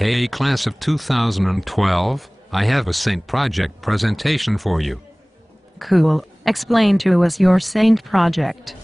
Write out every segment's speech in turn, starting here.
Hey class of 2012, I have a Saint Project presentation for you. Cool. Explain to us your Saint project.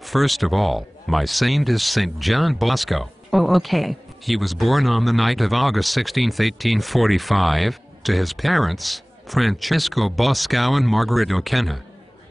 First of all, my saint is Saint John Bosco. Oh, okay. He was born on the night of August 16, 1845, to his parents, Francesco Bosco and Margaret O'Kenna.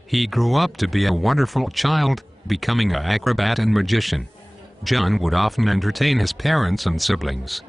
He grew up to be a wonderful child, becoming an acrobat and magician. John would often entertain his parents and siblings.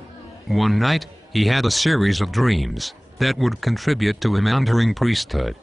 One night, he had a series of dreams that would contribute to him entering priesthood.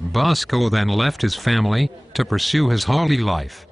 Bosco then left his family to pursue his holy life.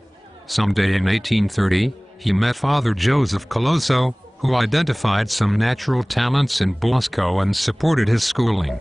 Someday in 1830, he met Father Joseph Colosso, who identified some natural talents in Bosco and supported his schooling.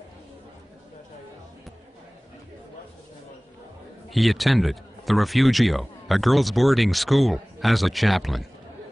He attended the Refugio, a girls' boarding school, as a chaplain.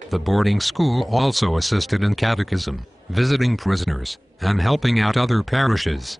The boarding school also assisted in catechism, visiting prisoners, and helping out other parishes.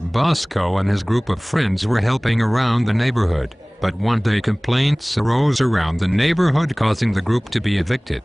Bosco and his group of friends were helping around the neighborhood, but one day complaints arose around the neighborhood causing the group to be evicted.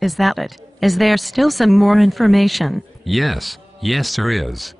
Is that it? Is there still some more information? Yes, yes there is.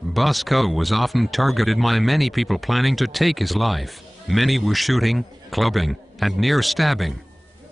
Bosco was often targeted by many people planning to take his life. Many were shooting, clubbing, and near stabbing.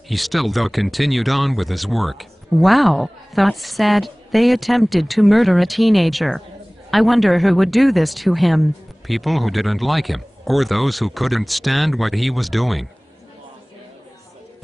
He still though continued on with his work. Wow, that's sad. They attempted to murder a teenager. I wonder who would do this to him. People who didn't like him, or those who couldn't stand what he was doing.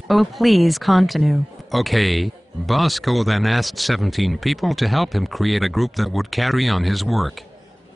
Oh, please continue. Okay, Bosco then asked 17 people to help him create a group that would carry on his work.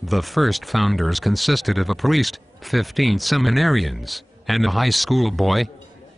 The first founders consisted of a priest, 15 seminarians, and a high school boy.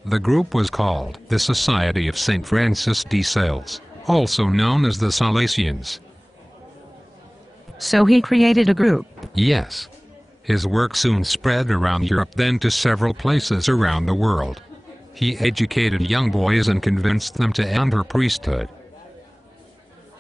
The group was called the Society of St. Francis de Sales, also known as the Salesians. So he created a group. Yes. His work soon spread around Europe then to several places around the world. He educated young boys and convinced them to enter priesthood.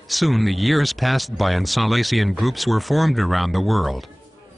Soon the years passed by and Salesian groups were formed around the world.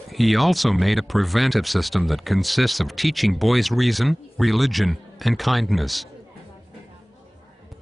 He also made a preventive system that consists of teaching boys reason, religion, and kindness.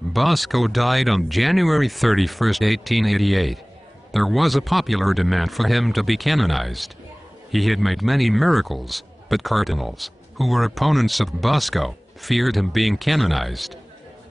Bosco died on January 31, 1888. There was a popular demand for him to be canonized. He had made many miracles, but cardinals, who were opponents of Bosco, feared him being canonized.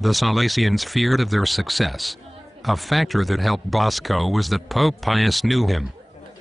The Salesians feared of their success. A factor that helped Bosco was that Pope Pius knew him.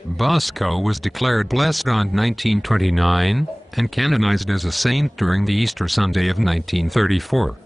Bosco was declared blessed on 1929 and canonized as a saint during the Easter Sunday of 1934.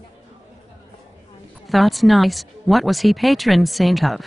That's nice. What was he patron saint of?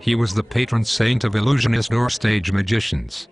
He was the patron saint of illusionists or stage magicians.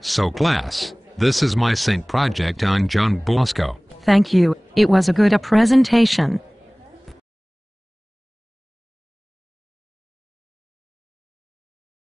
So class, this is my saint project on John Bosco. Thank you. It was a good a presentation.